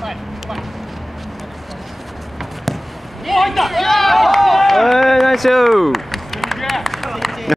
Hey, nice job.